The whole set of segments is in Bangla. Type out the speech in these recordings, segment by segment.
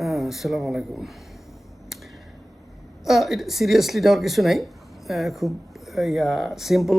হ্যাঁ আসসালামু আলাইকুম। এটা সিরিয়াসলি নেওয়ার কিছু নাই। খুব ইয়া সিম্পল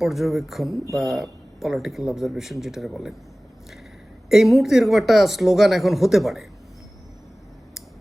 পর্যবেক্ষণ বা পলিটিক্যাল অবজারভেশন যেটা বলে। এই মুহূর্তে এরকম একটা স্লোগান এখন হতে পারে।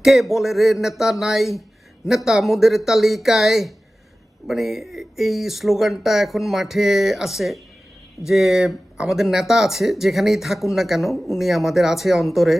কে বলে রে নেতা নাই, নেতা মোদের তালিকায়? মানে এই স্লোগানটা এখন মাঠে আছে যে আমাদের নেতা আছে, যেখানেই থাকুন না কেন, উনি আমাদের আছে অন্তরে।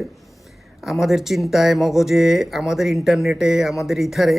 আমাদের চিন্তায়, মগজে, আমাদের ইন্টারনেটে, আমাদের ইথারে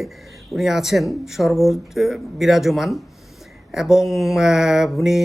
উনি আছেন সর্ব বিরাজমান এবং উনি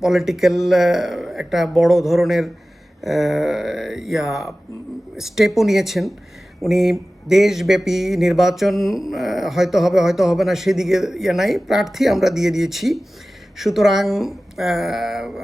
পলিটিক্যাল একটা বড় ধরনের ইয়া স্টেপও নিয়েছেন। উনি দেশব্যাপী নির্বাচন হয়তো হবে হয়তো হবে না সেদিকে ইয়ে নাই, প্রার্থী আমরা দিয়ে দিয়েছি। সুতরাং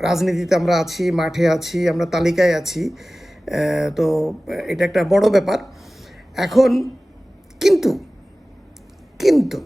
রাজনীতিতে আমরা আছি, মাঠে আছি, আমরা তালিকায় আছি। তো, এটা একটা বড় ব্যাপার। এখন, কিন্তু কিন্তু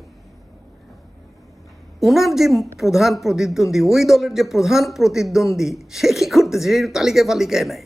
ওনার যে প্রধান প্রতিদ্বন্দ্বী, ওই দলের যে প্রধান প্রতিদ্বন্দ্বী, সে কী করতেছে? সে তালিকায় ফালিকায় নাই।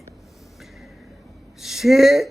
সে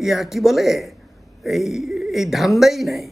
ইয়া, কি বলে? এই এই ধান্দাই নাই।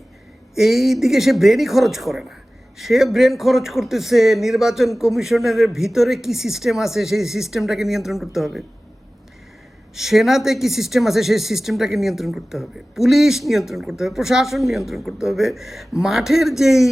এই দিকে সে ব্রেনই খরচ করে না। সে ব্রেন খরচ করতেছে নির্বাচন কমিশনের ভিতরে কি সিস্টেম আছে, সেই সিস্টেমটাকে নিয়ন্ত্রণ করতে হবে। সেনাতে কি সিস্টেম আছে, সেই সিস্টেমটাকে নিয়ন্ত্রণ করতে হবে। পুলিশ নিয়ন্ত্রণ করতে হবে, প্রশাসন নিয়ন্ত্রণ করতে হবে। মাঠের যেই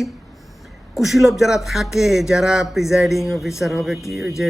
কুশীলভ যারা থাকে, যারা প্রিজাইডিং অফিসার হবে কি, ওই যে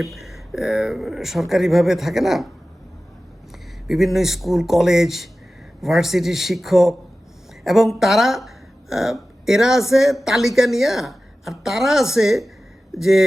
সরকারিভাবে থাকে না, বিভিন্ন স্কুল কলেজ ভার্সিটির শিক্ষক, এবং তারা এরা আছে তালিকা নিয়ে, আর তারা আছে যে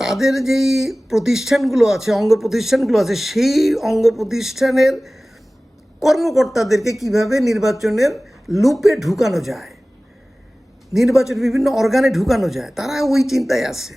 তাদের যেই প্রতিষ্ঠানগুলো আছে, অঙ্গ প্রতিষ্ঠানগুলো আছে, সেই অঙ্গ প্রতিষ্ঠানের কর্মকর্তাদেরকে কীভাবে নির্বাচনের লুপে ঢুকানো যায়, নির্বাচন বিভিন্ন অর্গানে ঢুকানো যায়, তারা ওই চিন্তায় আছে।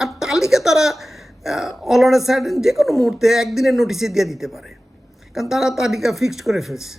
আর তালিকা তারা অল অন সাইডেন যে কোনো মুহূর্তে একদিনের নোটিশে দিয়ে দিতে পারে। কারণ তারা তালিকা ফিক্সড করে ফেলছে।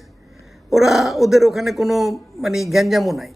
ওরা ওদের ওখানে কোনো মানে গ্যাঞ্জামও নাই।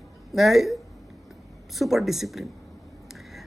সুপার ডিসিপ্লিন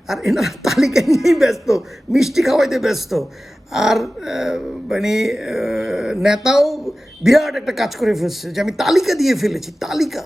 আর এনারা তালিকা নিয়েই ব্যস্ত, মিষ্টি খাওয়াইতে ব্যস্ত। আর মানে নেতাও বিরাট একটা কাজ করে ফেলছে যে আমি তালিকা দিয়ে ফেলেছি, তালিকা।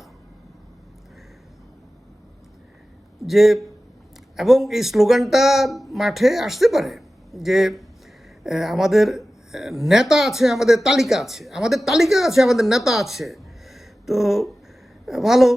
যে, এবং এই স্লোগানটা মাঠে আসতে পারে যে আমাদের নেতা আছে, আমাদের তালিকা আছে, আমাদের তালিকা আছে, আমাদের নেতা আছে। তো, ভালো।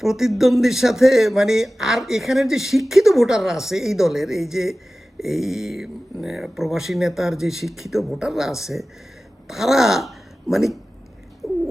প্রতিদ্বন্দ্বীর সাথে মানে আর এখানের যে শিক্ষিত ভোটাররা আছে, এই দলের, এই যে, এই প্রবাসী নেতার যে শিক্ষিত ভোটাররা আছে, তারা মানে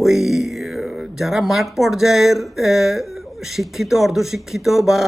ওই, যারা মাঠ পর্যায়ের শিক্ষিত, অর্ধশিক্ষিত বা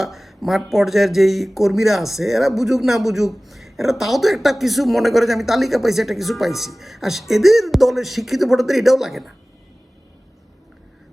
মাঠ পর্যায়ের যেই কর্মীরা আছে, এরা বুঝুক না বুঝুক, এরা তাও তো একটা কিছু মনে করে যে আমি তালিকা পাইছি, একটা কিছু পাইছি। আর এদের দলের শিক্ষিত ভোটারদের এটাও লাগে না।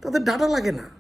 তাদের ডাটা লাগে না।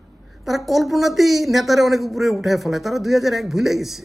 তারা কল্পনাতেই নেতারা অনেক উপরে উঠায় ফেলায়। তারা দুই হাজার এক ভুলে গেছে।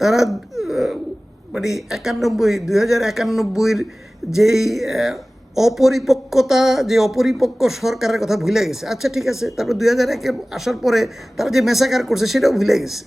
তারা মানে একানব্বই, দুই হাজার একানব্বইয়ের যেই অপরিপক্কতা, যে অপরিপক্ক সরকারের কথা ভুলে গেছে। আচ্ছা ঠিক আছে, তারপর দুই হাজার একে আসার পরে তারা যে মেসাকার করছে সেটাও ভুলে গেছে।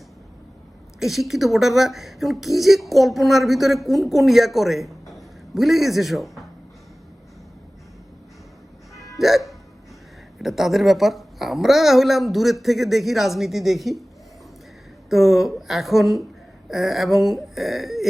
এই শিক্ষিত ভোটাররা এখন কী যে কল্পনার ভিতরে কোন কোন ইয়া করে, ভুলে গেছে সব। যাক এটা তাদের ব্যাপার। আমরা হইলাম দূরের থেকে দেখি, রাজনীতি দেখি। তো এখন এবং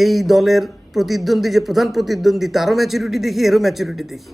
এই দলের প্রতিদ্বন্দ্বী, যে প্রধান প্রতিদ্বন্দ্বী, তারও ম্যাচুরিটি দেখি, এরও ম্যাচুরিটি দেখি।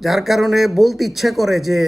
যার কারণে বলতে ইচ্ছা করে যে,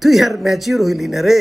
তুই আর ম্যাচিউর হইলি না রে।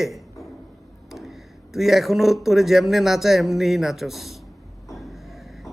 তুই এখনও তোরে যেমনে নাচায় এমনি নাচস।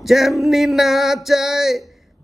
যেমনি নাচায়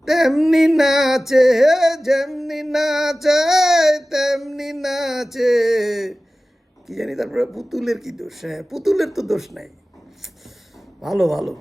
তেমনি নাচে, যেমনি নাচায় তেমনি নাচে। কি জানি তারপরে পুতুলের কি দোষ? হ্যাঁ পুতুলের তো দোষ নাই। ভালো ভালো।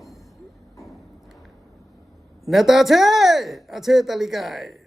নেতা আছে? আছে তালিকায়।